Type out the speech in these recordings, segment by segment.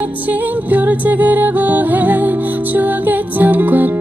마침표를 찍으려고 해. 추억의 점과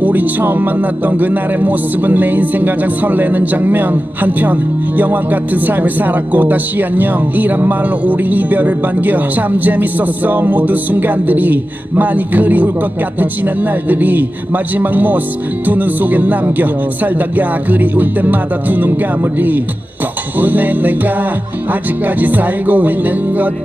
우리 처음 만났던 그날의 모습은 내 인생 가장 설레는 장면. 한편 영화 같은 삶을 살았고 다시 안녕. 이란 말로 우리 이별을 반겨. 참 재밌었어 모든 순간들이. 많이 그리울 것 같은 지난 날들이. 마지막 모습 두 눈 속에 남겨. 살다가 그리울 때마다 두 눈 감으리 덕분에 내가 아직까지 살고 있는 것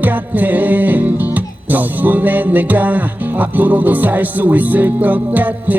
같아 덕분에 내가 앞으로도 살 수 있을 것 같아.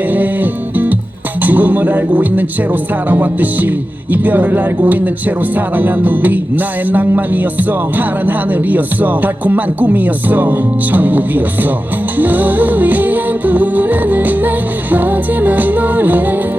죽음을 알고 있는 채로 살아왔듯이 이별을 알고 있는 채로 사랑한 우리 나의 낭만이었어. 파란 하늘이었어. 달콤한 꿈이었어. 천국이었어. 너를 위해 부르는 내 마지막 노래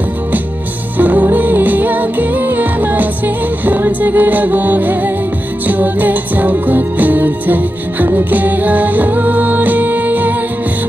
우리 이야기에 마침표를 찍으려고 해 추억의 점과 끝에 함께한 우리의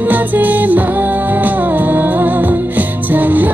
마지막 장면.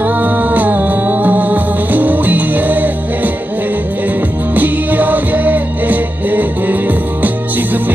우리의 기억에 지금이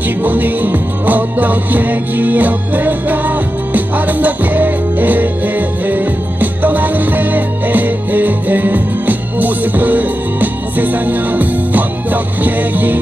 기분이 어떻게 기억될까? 아름답게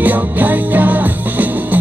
기억할까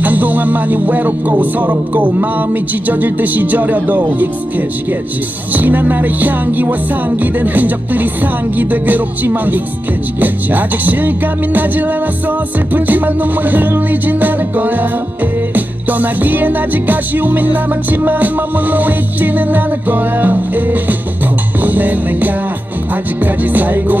한동안 많이 외롭고 서럽고 마음이 찢어질 듯이 저려도 익숙해지겠지 지난 날의 향기와 상기된 흔적들이 상기돼 괴롭지만 익숙해지겠지 아직 실감이 나질 않아서 슬프지만 눈물 흘리진 않을 거야 에. 떠나기엔 아직 아쉬움이 남았지만 머물러 있지는 않을 거야 에. 덕분에 내가 아직까지 살고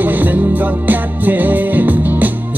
있는 것 같아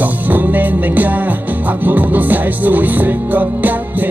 덕분에 내가 앞으로도 살 수 있을 것 같아.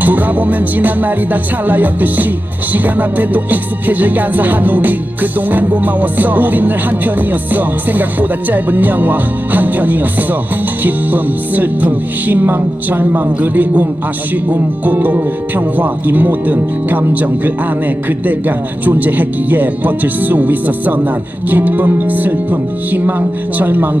돌아보면 지난 날이 다 찰나였듯이 시간 앞에도 익숙해질 간사한 우리. 그동안 고마웠어. 우린 늘 한편이었어. 생각보다 짧은 영화 한편이었어 기쁨 슬픔 희망 절망 그리움 아쉬움 고독 평화 이 모든 감정 그 안에 그대가 존재했기에 버틸 수 있었어 난 기쁨 슬픔 희망 절망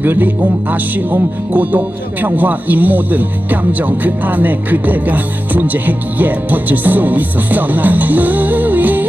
그리움 아쉬움 고독 평화 이 모든 감정 그 안에 그대가 존재했기에 버틸 수 있었어 난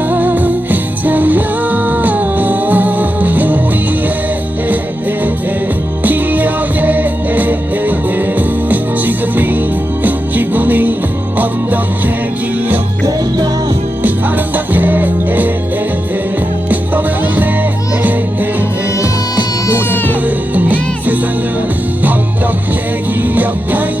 Don't take you,